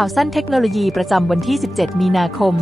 ข่าวสั้นเทคโนโลยีประจำวันที่ 17 มีนาคม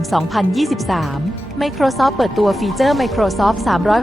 2023 Microsoft เปิดตัวฟีเจอร์ Microsoft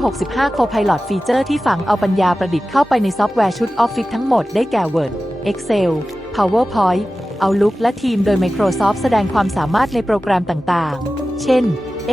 365 Copilot ฟีเจอร์ที่ฝังเอาปัญญาประดิษฐ์เข้าไปในซอฟต์แวร์ชุด Office ทั้งหมดได้แก่ Word Excel PowerPoint Outlook และทีมโดย Microsoft แสดงความสามารถในโปรแกรมต่างๆ เช่น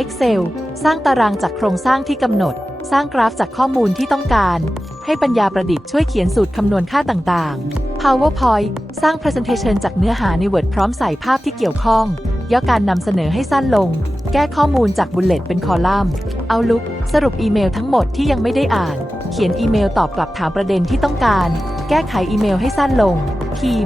Excel สร้างตารางจากโครงสร้างที่กำหนด สร้างกราฟจากข้อมูลที่ต้องการ ให้ปัญญาประดิษฐ์ช่วยเขียนสูตรคำนวณค่าต่างๆ PowerPoint สร้าง Presentation จากเนื้อหาใน Word พร้อมใส่ภาพที่เกี่ยวข้อง ย่อการนำเสนอให้สั้นลง แก้ข้อมูลจากบุลเลตเป็นคอลัมน์ Outlook สรุปอีเมลทั้งหมดที่ยังไม่ได้อ่าน เขียนอีเมลตอบกลับถามประเด็นที่ต้องการ แก้ไขอีเมลให้สั้นลง ทีม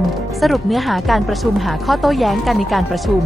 สรุปเนื้อหาการประชุมหาข้อโต้แย้งกันในการประชุม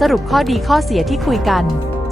สรุปข้อดีข้อเสียที่คุยกัน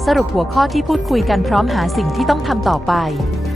สรุปหัวข้อที่พูดคุยกันพร้อมหาสิ่งที่ต้องทำต่อไป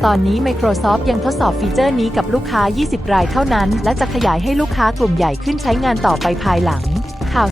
ตอนนี้ Microsoft ยังทดสอบฟีเจอร์นี้กับลูกค้า 20 รายเท่านั้น และจะขยายให้ลูกค้ากลุ่มใหญ่ขึ้นใช้งานต่อไปภายหลัง